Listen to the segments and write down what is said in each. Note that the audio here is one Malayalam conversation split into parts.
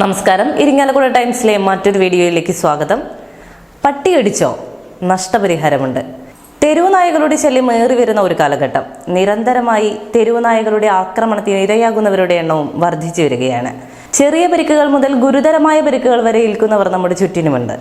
നമസ്കാരം. ഇരിങ്ങാലക്കുട ടൈംസിലെ മറ്റൊരു വീഡിയോയിലേക്ക് സ്വാഗതം. പട്ടിയടിച്ചോ? നഷ്ടപരിഹാരമുണ്ട്. തെരുവുനായകളുടെ ശല്യം ഏറി വരുന്ന ഒരു കാലഘട്ടം. നിരന്തരമായി തെരുവുനായകളുടെ ആക്രമണത്തിന് ഇരയാകുന്നവരുടെ എണ്ണവും വർദ്ധിച്ചു വരികയാണ്. ചെറിയ പരിക്കുകൾ മുതൽ ഗുരുതരമായ പരിക്കുകൾ വരെ ഏൽക്കുന്നവർ നമ്മുടെ ചുറ്റിനുമുണ്ട്.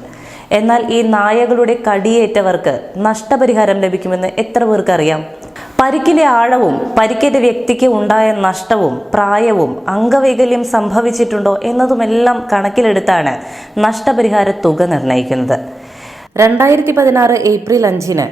എന്നാൽ ഈ നായകളുടെ കടിയേറ്റവർക്ക് നഷ്ടപരിഹാരം ലഭിക്കുമെന്ന് എത്ര പേർക്ക് പരിക്കിന്റെ ആഴവും പരിക്കേറ്റ വ്യക്തിക്ക് ഉണ്ടായ നഷ്ടവും പ്രായവും അംഗവൈകല്യം സംഭവിച്ചിട്ടുണ്ടോ എന്നതുമെല്ലാം കണക്കിലെടുത്താണ് നഷ്ടപരിഹാര തുക നിർണയിക്കുന്നത്. രണ്ടായിരത്തി പതിനാറ് ഏപ്രിൽ അഞ്ചിന്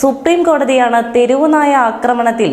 സുപ്രീം കോടതിയാണ് തെരുവുനായ ആക്രമണത്തിൽ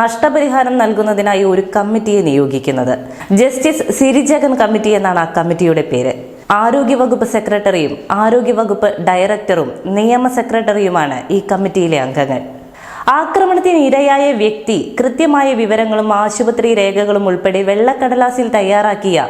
നഷ്ടപരിഹാരം നൽകുന്നതിനായി ഒരു കമ്മിറ്റിയെ നിയോഗിക്കുന്നത്. ജസ്റ്റിസ് സിരിജഗൻ കമ്മിറ്റി എന്നാണ് ആ കമ്മിറ്റിയുടെ പേര്. ആരോഗ്യവകുപ്പ് സെക്രട്ടറിയും ആരോഗ്യവകുപ്പ് ഡയറക്ടറും നിയമ സെക്രട്ടറിയുമാണ് ഈ കമ്മിറ്റിയിലെ അംഗങ്ങൾ. ആക്രമണത്തിന് ഇരയായ വ്യക്തി കൃത്യമായ വിവരങ്ങളും ആശുപത്രി രേഖകളും ഉൾപ്പെടെ വെള്ളക്കടലാസിൽ തയ്യാറാക്കിയ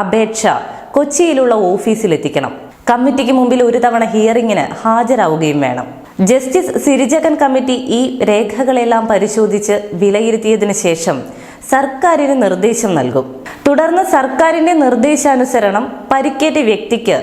അപേക്ഷ കൊച്ചിയിലുള്ള ഓഫീസിലെത്തിക്കണം. കമ്മിറ്റിക്ക് മുമ്പിൽ ഒരു തവണ ഹിയറിംഗിന് ഹാജരാവുകയും വേണം. ജസ്റ്റിസ് സിരിജകൻ കമ്മിറ്റി ഈ രേഖകളെല്ലാം പരിശോധിച്ച് വിലയിരുത്തിയതിനു ശേഷം സർക്കാരിന് നിർദ്ദേശം നൽകും. തുടർന്ന് സർക്കാരിന്റെ നിർദ്ദേശാനുസരണം പരിക്കേറ്റ വ്യക്തിക്ക്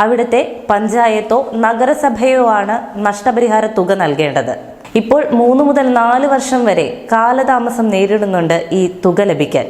അവിടുത്തെ പഞ്ചായത്തോ നഗരസഭയോ ആണ് നഷ്ടപരിഹാര തുക നൽകേണ്ടത്. ഇപ്പോൾ മൂന്ന് മുതൽ നാല് വർഷം വരെ കാലതാമസം നേരിടുന്നുണ്ട് ഈ തുക ലഭിക്കാൻ.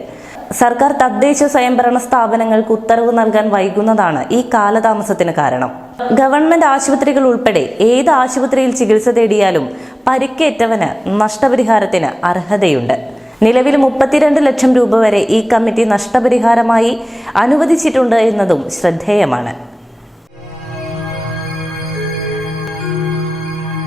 സർക്കാർ തദ്ദേശ സ്വയംഭരണ സ്ഥാപനങ്ങൾക്ക് ഉത്തരവ് നൽകാൻ വൈകുന്നതാണ് ഈ കാലതാമസത്തിന് കാരണം. ഗവൺമെന്റ് ആശുപത്രികൾ ഉൾപ്പെടെ ഏത് ആശുപത്രിയിൽ ചികിത്സ തേടിയാലും പരിക്കേറ്റവന് നഷ്ടപരിഹാരത്തിന് അർഹതയുണ്ട്. നിലവിൽ മുപ്പത്തിരണ്ട് ലക്ഷം രൂപ വരെ ഈ കമ്മിറ്റി നഷ്ടപരിഹാരമായി അനുവദിച്ചിട്ടുണ്ട് എന്നതും ശ്രദ്ധേയമാണ്.